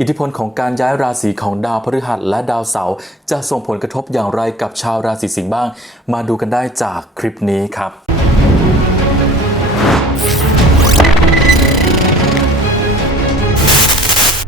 อิทธิพลของการย้ายราศีของดาวพฤหัสและดาวเสาร์จะส่งผลกระทบอย่างไรกับชาวราศีสิงห์บ้าง มาดูกันได้จากคลิปนี้ครับ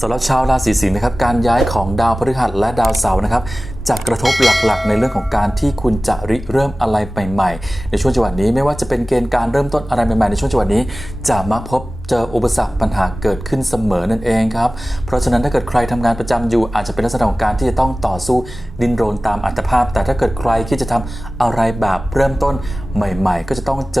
สำหรับชาวราศีสิงห์นะครับการย้ายของดาวพฤหัสและดาวเสาร์นะครับจะกระทบหลักๆ ในเรื่องของการที่คุณจะริเริ่มอะไรใหม่ๆในช่วงจังหวะนี้ไม่ว่าจะเป็นเกณฑ์การเริ่มต้นอะไรใหม่ๆในช่วงจังหวะนี้ จะมักพบ เจออุปสรรคปัญหาเกิดขึ้นเสมอนั่นเองครับ เพราะฉะนั้นถ้าเกิดใครทำงานประจำอยู่อาจจะเป็นลักษณะของการที่จะต้องต่อสู้ดิ้นรนตามอัตภาพ แต่ถ้าเกิดใครคิดจะทำอะไรแบบเริ่มต้นใหม่ ๆ ก็จะต้องเจ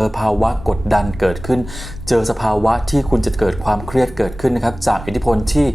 อภาวะกดดันเกิดขึ้น เจอสภาวะที่คุณจะเกิดความเครียดเกิดขึ้นนะครับจากอิทธิพลที่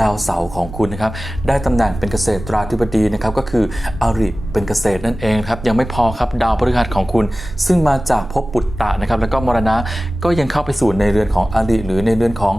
ดาวเสาร์ของคุณนะครับได้ตำแหน่งเป็นเกษตราธิบดีนะครับก็คืออริเป็นเกษตรนั่นเองครับยังไม่พอครับดาวพฤหัสของคุณ ซึ่งมาจากภพปุตตะนะครับแล้วก็มรณะก็ยังเข้าไปสู่ในเรือนของอริหรือในเรือนของ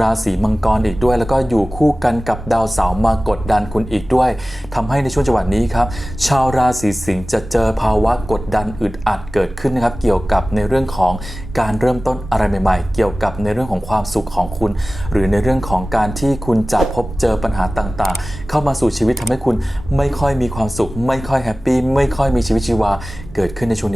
ราศีมังกรอีกด้วย แล้วก็อยู่คู่กันกับดาวเสาร์มากดดันคุณอีกด้วยทำให้ในช่วงจังหวะนี้ครับชาวราศีสิงห์จะเจอภาวะกดดันอึดอัดเกิดขึ้นนะครับเกี่ยวกับในเรื่องของการเริ่มต้นอะไรใหม่ๆเกี่ยวกับในเรื่องของความสุขของคุณ หรือในเรื่องของการที่คุณจะพบเจอปัญหาต่างๆ เข้ามาสู่ชีวิตทำให้คุณไม่ค่อยมีความสุข ไม่ค่อยแฮปปี้ไม่ค่อยมีชีวิตชีวา เกิดขึ้นในช่วง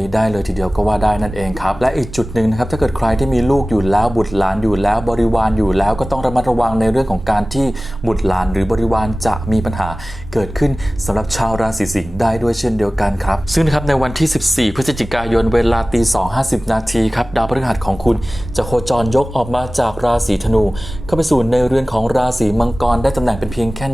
นี้ได้เลยทีเดียวก็ว่าได้นั่นเองครับ และอีกจุดหนึ่งนะครับถ้าเกิดใครที่มีลูกอยู่แล้วบุตรหลานอยู่แล้วบริวารอยู่แล้วก็ต้องระมัดระวังในเรื่องของการที่บุตรหลานหรือบริวารจะมีปัญหาเกิดขึ้นสำหรับชาวราศีสิงห์ได้ด้วยเช่นเดียวกันครับ ซึ่งนะครับในวันที่ 14 พฤศจิกายนเวลาตี2.50 นาทีครับดาวพฤหัสของคุณจะคจรยกออกมาจากราศีธนู เข้าไปสู่ในเรือนของราศีมังกรได้ตำแหน่งเป็นเพียงแค่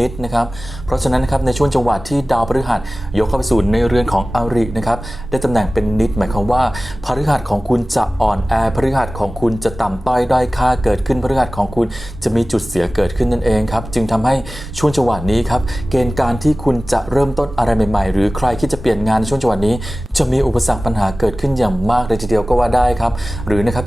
นิดนะครับ เพราะฉะนั้นนะครับในช่วงจังหวะที่ดาวพฤหัสยกเข้าไปสู่ในเรือนของอรินะครับได้ตำแหน่งเป็นนิด หมายความว่าพฤหัสของคุณจะอ่อนแอพฤหัสของคุณจะต่ำต้อยด้อยค่าเกิดขึ้นพฤหัสของคุณจะมีจุดเสียเกิดขึ้นนั่นเองครับจึงทำให้ช่วงจังหวะนี้ครับเกณฑ์การที่คุณจะเริ่มต้นอะไรใหม่ๆ หรือใครที่จะเปลี่ยนงานในช่วงจังหวะนี้ จะมีอุปสรรคปัญหาเกิดขึ้นอย่างมากเลยทีเดียวก็ว่าได้ครับหรือนะครับ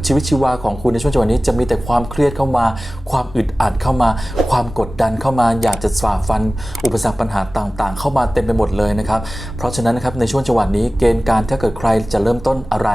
ชีวิตชีวาของคุณในช่วงจังหวะนี้จะมีแต่ความเครียดเข้ามา ความอึดอัดเข้ามา ความกดดันเข้ามา อยากจะฝ่าฟัน อุปสรรคปัญหาต่างๆ เข้ามาเต็มไปหมดเลยนะครับ เพราะฉะนั้นนะครับในช่วงจังหวะนี้เกณฑ์การถ้าเกิดใครจะเริ่มต้นอะไร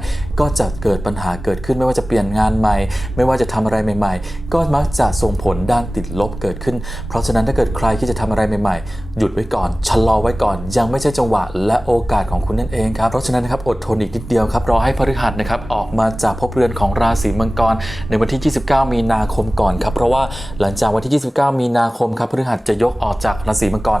ก็จะเกิดปัญหาเกิดขึ้นไม่ว่าจะเปลี่ยนงานใหม่ ไม่ว่าจะทำอะไรใหม่ ๆ ก็มักจะส่งผลด้านติดลบเกิดขึ้น เพราะฉะนั้นถ้าเกิดใครที่จะทำอะไรใหม่ๆ หยุดไว้ก่อนชะลอไว้ก่อน ยังไม่ใช่จังหวะและโอกาสของคุณนั่นเองครับเพราะฉะนั้นนะครับอดทนอีกนิดเดียวครับรอให้พฤหัสนะครับออกมาจากภพเรือนของราศีมังกร ในวันที่ 29 มีนาคมก่อนครับ เพราะว่าหลังจากวันที่ 29 มีนาคมครับพฤหัสจะยกออกจากราศีมังกร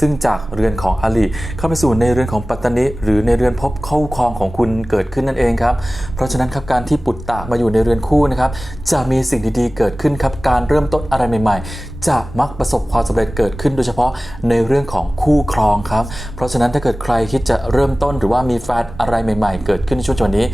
ซึ่งจากเรือนของอลีเข้าไปสู่ในเรือนของปัตตานิหรือในเรือนพบเข้าครองของคุณเกิดขึ้นนั่นเองครับ เพราะฉะนั้นครับการที่ปุตตะมาอยู่ในเรือนคู่นะครับจะมีสิ่งดีๆเกิดขึ้นครับการเริ่มต้นอะไรใหม่ ๆ จะมักประสบความสำเร็จเกิดขึ้นโดยเฉพาะในเรื่องของคู่ครองครับ เพราะฉะนั้นถ้าเกิดใครคิดจะเริ่มต้นหรือว่ามีแฟนอะไรใหม่ ๆ เกิดขึ้นในช่วงจังหวะนี้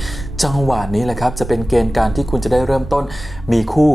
จังหวะนี้แหละครับจะเป็นเกณฑ์การที่คุณจะได้เริ่มต้น มีคู่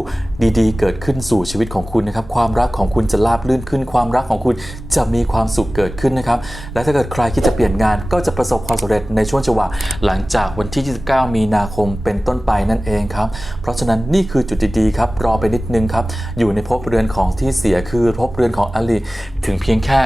ดีๆ เกิดขึ้นสู่ชีวิตของคุณนะครับความรักของคุณจะราบลื่นขึ้น ความรักของคุณจะมีความสุขเกิดขึ้นนะครับและถ้าเกิดใครคิดจะเปลี่ยนงานก็จะประสบความสำเร็จในช่วงจังหวะหลังจากวันที่ 29 มีนาคมเป็นต้นไปนั่นเองครับเพราะฉะนั้นนี่คือจุดดีๆครับรอไปนิดนึงครับอยู่ในภพเรือนของที่ที่เสียคือพบเรือนของอลีถึงเพียงแค่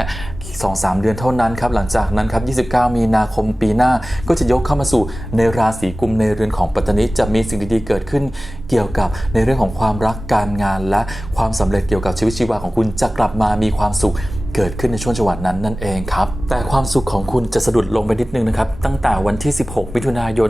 2-3 เดือนเท่านั้นครับหลังจากนั้นครับ 29 มีนาคมปีหน้าก็จะยกเข้ามาสู่ในราศีกุมในเรือนของปัตตานิจะมีสิ่งดีๆเกิดขึ้นเกี่ยวกับในเรื่องของความรักการงานและความสำเร็จเกี่ยวกับชีวิตชีวาของคุณจะกลับมามีความสุข เกิดขึ้นในช่วงจังหวะนั้นนั่นเองครับ แต่ความสุขของคุณจะสะดุดลงไปนิดนึงนะครับ ตั้งแต่วันที่ 16 มิถุนายน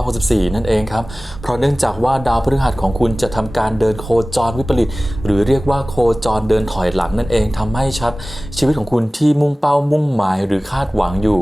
2564 นั่นเองครับ เพราะเนื่องจากว่าดาวพฤหัสของคุณจะทำการเดินโคจรวิปริต หรือเรียกว่าโคจรเดินถอยหลังนั่นเองทำให้ชัด ชีวิตของคุณที่มุ่งเป้ามุ่งหมายหรือคาดหวังอยู่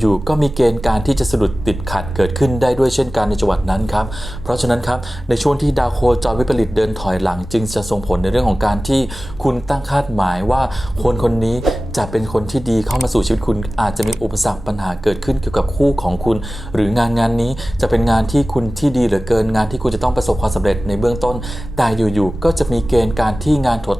อยู่ๆก็มีเกณฑ์การที่จะสะดุดติดขัดเกิดขึ้นได้ด้วยเช่นกันในจังหวัดนั้นครับ เพราะฉะนั้นครับในช่วงที่ดาวโคจรวิปริตเดินถอยหลัง จึงจะส่งผลในเรื่องของการที่คุณตั้งคาดหมายว่าคนคนนี้จะเป็นคนที่ดีเข้ามาสู่ชีวิตคุณ อาจจะมีอุปสรรคปัญหาเกิดขึ้นเกี่ยวกับคู่ของคุณ หรืองานงานนี้จะเป็นงานที่คุณที่ดีเหลือเกินงานที่คุณจะต้องประสบความสำเร็จในเบื้องต้น แต่อยู่ๆก็จะมีเกณฑ์การที่งานถด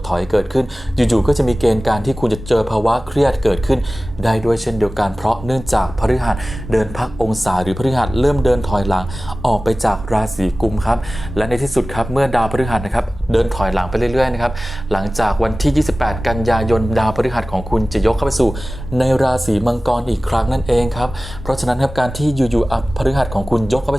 ถอยเกิดขึ้น อยู่ๆก็จะมีเกณฑ์การที่คุณจะเจอภาวะเครียดเกิดขึ้น ได้ด้วยเช่นเดียวกันเพราะเนื่องจากพฤหัสเดินพักองศาหรือพฤหัสเริ่มเดินถอยหลังออกไปจากราศีกุมครับและในที่สุดครับเมื่อดาวพฤหัสนะครับเดินถอยหลังไปเรื่อยๆนะครับหลังจากวันที่ 28 กันยายนดาวพฤฤหัสของคุณจะยกเข้าไปสู่ ในราศีมังกรอีกครั้งนั่นเองครับ เพราะฉะนั้นครับการที่อยู่ๆอัพพฤหัสของคุณยกเข้าไป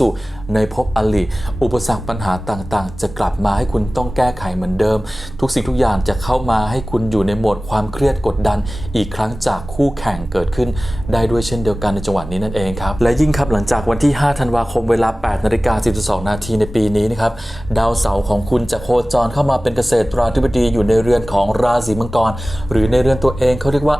สู่ ในภพอลิอุปสรรคปัญหาต่างๆ จะกลับมาให้คุณต้องแก้ไขเหมือนเดิม ทุกสิ่งทุกอย่างจะเข้ามาให้คุณอยู่ในโหมดความเครียดกดดัน อีกครั้งจากคู่แข่งเกิดขึ้น ได้ด้วยเช่นเดียวกันในจังหวะนี้นั่นเองครับและยิ่งครับหลังจากวันที่ 5 ธันวาคมเวลา 8นาฬิกา42 นาทีในปีนี้นะครับดาวเสาร์ของคุณจะโคจรเข้ามาเป็นเกษตราธิบดีอยู่ในเรือนของราศีมังกร หรือในเรือนตัวเองเขาเรียกว่า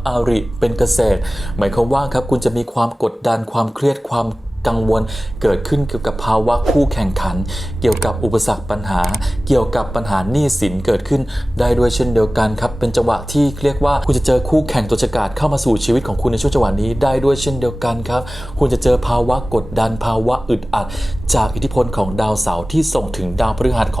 อาริเป็นเกษตร หมายความว่าครับคุณจะมีความกดดันความเครียดความกังวลเกิดขึ้นเกี่ยวกับภาวะคู่แข่งขัน เกี่ยวกับอุปสรรคปัญหา เกี่ยวกับปัญหาหนี้สินเกิดขึ้น ได้ด้วยเช่นเดียวกันครับ เป็นจังหวะที่เรียกว่าคุณจะเจอคู่แข่งตัวฉกาจเข้ามาสู่ชีวิตของคุณในช่วงจังหวะนี้ได้ด้วยเช่นเดียวกันครับ คุณจะเจอภาวะกดดันภาวะอึดอัด จากอิทธิพลของดาวเสาร์ที่ส่งถึงดาวพฤหัสข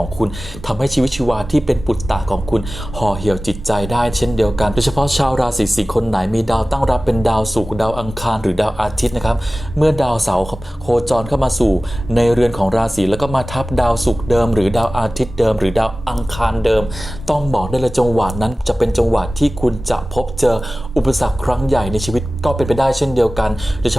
องคุณทำให้ชีวิตชีวาที่เป็นปุตตะของคุณห่อเหี่ยวจิตใจได้เช่นเดียวกัน โดยเฉพาะชาวราศีสิงห์คนไหนมีดาวตั้งรับเป็นดาวศุกร์ดาวอังคารหรือดาวอาทิตย์นะครับ เมื่อดาวเสาร์โคจรเข้ามาสู่ ในเรือนของราศีแล้วก็มาทับดาวศุกร์เดิม หรือดาวอาทิตย์เดิม หรือดาวอังคารเดิม ต้องบอกได้เลยจังหวะนั้นจะเป็นจังหวะที่คุณจะพบเจออุปสรรคครั้งใหญ่ในชีวิต ก็เป็นไปได้เช่นเดียวกัน โดยเฉ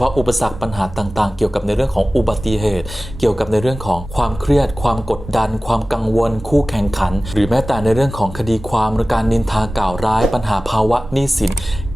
พาะอุปสรรคปัญหาต่างๆ เกี่ยวกับในเรื่องของอุบัติเหตุ เกี่ยวกับในเรื่องของความเครียด ความกดดัน ความกังวล คู่แข่งขัน หรือแม้แต่ในเรื่องของคดีความหรือการนินทากล่าวร้าย ปัญหาภาวะหนี้สิน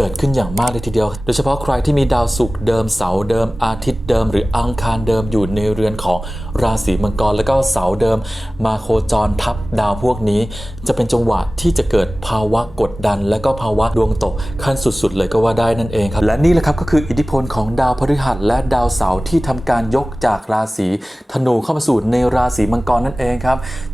เกิดขึ้นอย่างมากเลยทีเดียว โดยเฉพาะใครที่มีดาวศุกร์เดิมเสาร์เดิมอาทิตย์เดิม หรืออังคารเดิมอยู่ในเรือนของราศีมังกร แล้วก็เสาร์เดิม มาโคจรทับดาวพวกนี้ จะเป็นจังหวะที่จะเกิดภาวะกดดัน และก็ภาวะดวงตกขั้นสุดๆ เลยก็ว่าได้นั่นเองครับ และนี่แหละครับก็คืออิทธิพลของดาวพฤหัสและดาวเสาร์ที่ทำการยกจากราศีธนูเข้ามาสู่ในราศีมังกรนั่นเองครับ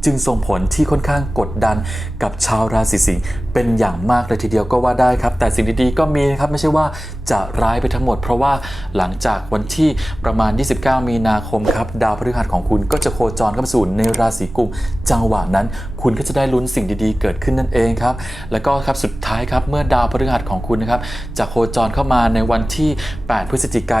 จึงส่งผลที่ค่อนข้างกดดันกับชาวราศีสิงห์เป็นอย่างมากเลยทีเดียวก็ว่าได้ครับ แต่สิ่งดีก็มีนะครับไม่ใช่ว่าจะร้ายไปทั้งหมด เพราะว่าหลังจากวันที่ประมาณ 29 มีนาคมครับดาวพฤหัสของคุณก็จะโคจรเข้ามาสู่ในราศีกุมจังหวะนั้น คุณก็จะได้ลุ้นสิ่งดีๆ เกิดขึ้นนั่นเองครับแล้วก็ครับสุดท้ายครับเมื่อดาวพฤหัสของคุณนะครับจะโคจรเข้ามาในวันที่ 8 พฤศจิกา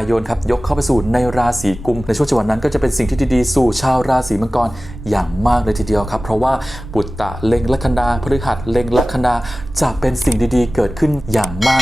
ยนครับยกเข้าไปสู่ในราศีกุมในช่วงจังหวะนั้นก็จะเป็นสิ่งที่ดีๆ สู่ชาวราศีมังกรอย่างมากเลยทีเดียวครับ เพราะว่าปุตตะเล็งลัคนาพฤหัสเล็งลัคนาจะเป็นสิ่งดีๆ เกิดขึ้นอย่างมาก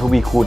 ทวีคูณ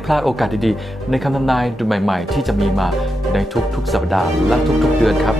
พลาดโอกาสดีๆ ในคำทำนายใหม่ ๆ ที่จะมีมาในทุกๆ สัปดาห์และทุกๆ เดือนครับ